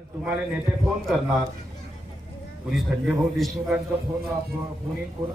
कारण तुम्हाला नेते फोन करणार. कोणी संजय भाऊ देशमुखांचा फोन फोन येईल कोणा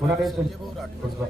कोणाकडे संजय भाऊ राठोडचा?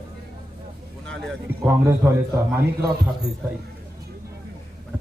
काँग्रेसवालेचा माणिकराव ठाकरेचा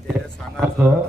ते सांगायचं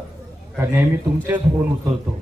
का नेहमी तुमचेच फोन उचलतो.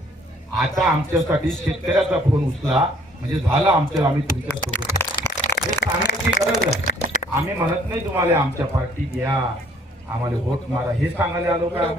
आता आमच्यासाठी शेतकऱ्याचा फोन उचला म्हणजे झालं आमच्या आम्ही तुमच्यासोबत हे सांगण्याची गरज आहे. आम्ही म्हणत नाही तुम्हाला आमच्या पार्टीत या आम्हाला वोट मारा. हे सांगायला आलो का?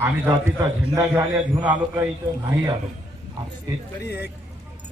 आम्ही? जातीचा झेंडा घ्यायला घेऊन आलो का इथं? नाही आलो. आम्ही शेत- तरी एक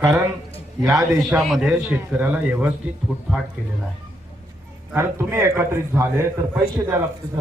कारण या देशामध्ये शेतकऱ्याला व्यवस्थित फुटफाट केलेला आहे. कारण तुम्ही एकत्रित झाले तर पैसे द्यावे लागते सर.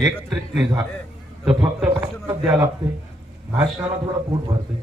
एकत्रित नाही झाले. तर फक्त भाषणात द्यावं लागते. भाषणाला थोडं पोट भरते.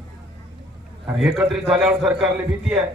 कारण एकत्रित झाल्यावर सरकारला भीती आहे.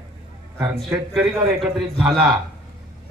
कारण शेतकरी जर एकत्रित झाला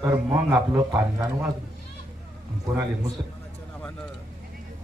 तर मग आपलं पानदान वाजलं कोणाला नावानं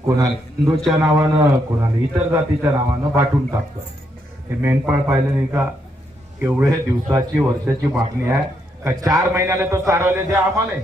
कोणाला हिंदूच्या नावानं कोणाला इतर जातीच्या नावानं वाटून टाकतं. हे मेंढपाळ पाहिलं नाही का? एवढे दिवसाची वर्षाची मागणी आहे. का चार महिन्याला तर चारवले द्या आम्हाला.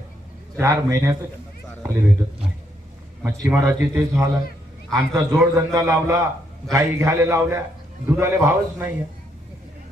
चार महिन्याचं चारवले भेटत नाही. मच्छीमाराची तेच हाल आहे. आमचा जोडधंदा लावला गाई घ्यायला लावल्या दुधाले भावच नाही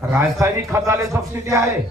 रासायनिक खताले सबसिडी आहे.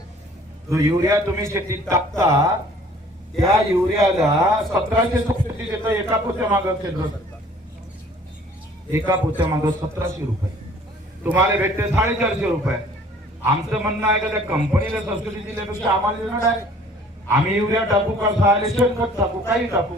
तो युरिया तुम्ही शेतीत टाकता त्या युरियाला सतराशे सबसिडी देतं एका पोत्या मागं केंद्र सरकार. एका पोत्या मागं सतराशे रुपये. तुम्हाला भेटते साडेचारशे रुपये. आमचं म्हणणं आहे का त्या कंपनीला सबसिडी दिल्यापेक्षा आम्हाला देणार आहे आम्ही युरिया टाकू का आले शेणखत टाकू काही टाकू.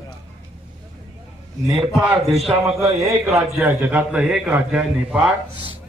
नेपाळ देशामधलं एक राज्य आहे जगातलं एक राज्य आहे नेपाळ.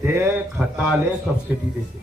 ते खताले सबसिडी देते.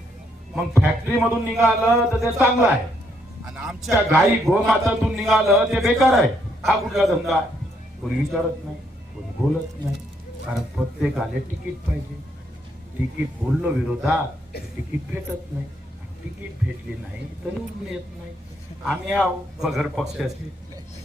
मग फॅक्टरी मधून निघालं तर ते चांगलं आहे. आमच्या गाई गोमातातून निघालं ते बेकार आहे. हा कुठला धंदा कोणी विचारत नाही कोणी बोलत नाही. कारण प्रत्येकाले तिकीट पाहिजे. तिकीट बोललो विरोधात तिकीट भेटत नाही. तिकीट भेटली नाही तर निवडून येत नाही. आम्ही आहो बगर पक्षाचे.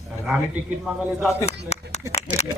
कारण आम्ही तिकीट मागायला जातच नाही.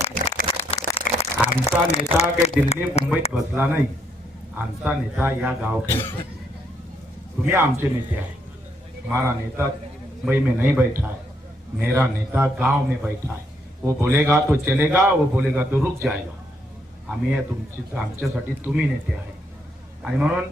आमचा नेता काही दिल्ली मुंबईत बसला नाही. आमचा नेता या गावाकडे तुम्ही आमचे नेते आहे. मारा नेता मुंबई में नहीं बैठा है। मेरा नेता गांव में बैठा है। वो बोलेगा तो चलेगा वो बोलेगा तो रुक जाएगा। आम्ही तुमची आमच्यासाठी तुम्ही नेते आहे। आणि म्हणून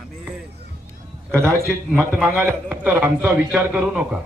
आम्ही कदाचित मत मागायला तर आमचा विचार करू नका.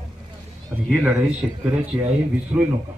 पण ही लढाई शेतकऱ्याची आहे विसरू नका.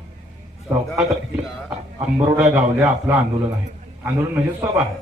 अंबरोडा गावल्या आपलं आंदोलन आहे. आंदोलन म्हणजे सभा आहे.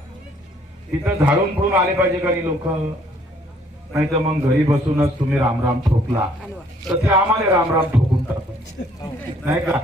तिथं झाडून फुडून आले पाहिजे काही लोक? नाही तर मग घरी बसूनच तुम्ही रामराम ठोकला. तर ते आम्हाला रामराम ठोकून टाकत नाही का?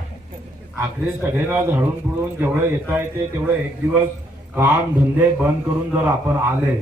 आखरी सगळ्यांना झाडून फुडून जेवढं येता येते तेवढं एक दिवस काम धंदे बंद करून जर आपण आले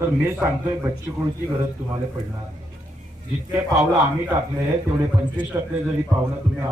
तर मी सांगतोय बच्ची कुळची गरज तुम्हाला पडणार जितके पावलं आम्ही टाकले तेवढे पंचवीस टक्के जरी पावलं तुम्ही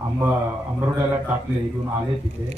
अमरोड्याला टाकले इथून आले तिथे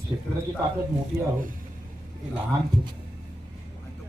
शेतकऱ्याची ताकद मोठी आहे ती लहान.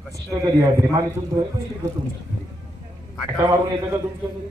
कष्टकरी आहे बेमारीतून थोडे पैसे मारून येतं का तुमच्या घरी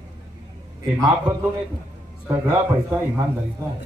हे माप बदलून येतं. सगळा पैसा इमानदारीचा आहे.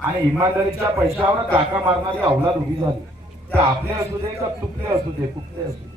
आणि इमानदारीच्या पैशावर काका मारणारी अवलाद उभी झाली. ते आपले असू दे का तुपले असू दे कुठले असू दे.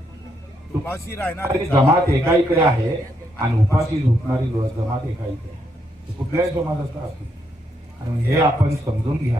उपाशी राहणार तरी जमात एका इकडे आहे आणि उपाशी झोपणारी जमात एका इकडे आहे कुठल्याही समाजाचा असू. आणि हे आपण समजून घ्या.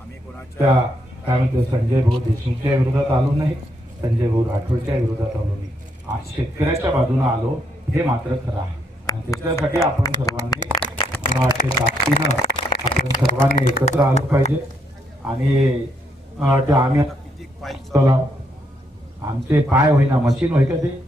आम्ही कोणाच्या त्या काय म्हणते संजय भाऊ देशमुखच्या विरोधात आलो नाही. संजय भाऊ राठोडच्या विरोधात आलो मी. आज शेतकऱ्याच्या बाजूने आलो हे मात्र खरं आहे. आणि त्याच्यासाठी आपण सर्वांनी मला वाटते ताकदीनं आपण सर्वांनी एकत्र आलो पाहिजे. आणि मला वाटते आम्ही आता किती चला. आमचे पाय होईना मशीन होय का ते?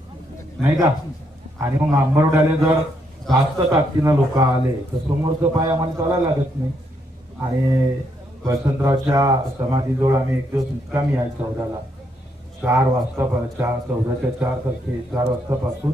नाही का? आणि मग आंबरड्याला जर जास्त ताकदीनं लोक आले तर समोरचं पाय आम्हाला चालायला लागत नाही. आणि वसंतरावच्या समाधीजवळ आम्ही एक दिवस मुक्कामी आहे चौदाला. चार वाजता चार चौदाच्या चार तारखे चार वाजतापासून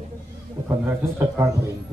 ते पंधराच्या सकाळपर्यंत.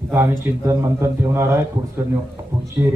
तिथं आम्ही चिंतन मंथन ठेवणार आहे. पुढचं पुढचे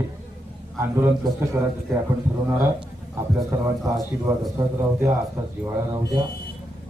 आंदोलन कसं करायचं ते आपण ठरवणार आहे. आपल्या सर्वांचा आशीर्वाद असाच राहू द्या असाच दिवाळा राहू द्या.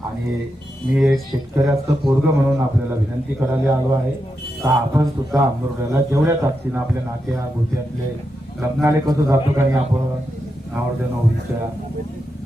आणि मी एक शेतकऱ्याचं पोरग म्हणून आपल्याला विनंती करायला आलो आहे. तर आपण सुद्धा अमृताला जेवढ्या ताकदीनं आपल्या नात्या गोत्यातले लग्नाले कसं जातो का नाही आपण नावडत्या नवरीच्या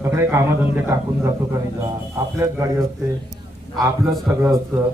सगळे कामधंदे टाकून जातो का नाही जा. आपल्याच गाडी असते आपलंच सगळं असतं.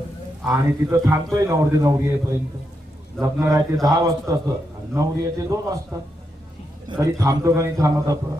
आणि तिथं थांबतोय नवरी नवरी येईपर्यंत. लग्न राहते दहा वाजता असं आणि नवरी येते दोन वाजतात तरी थांबतो का नाही थांबत आपण.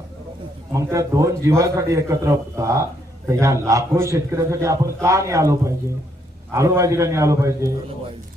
मग त्या दोन जीवासाठी एकत्र होता. तर ह्या लाखो शेतकऱ्यासाठी आपण का नाही आलो पाहिजे? आलो पाहिजे का नाही आलो पाहिजे.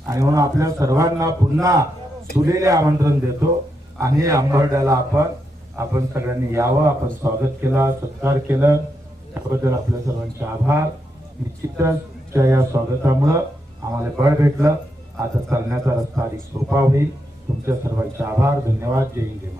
आणि म्हणून आपल्या सर्वांना पुन्हा सुलेले आमंत्रण देतो. आणि आंबर्ड्याला आपण आपण सगळ्यांनी यावं आपण स्वागत केला सत्कार केलं. त्याबद्दल आपल्या सर्वांचे आभार. निश्चितच त्या या स्वागतामुळं आम्हाला बळ भेटलं. आता चालण्याचा रस्ता अधिक सोपा होईल. तुमच्या सर्वांचे आभार. धन्यवाद. जय हिंद जय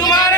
तुम्हारे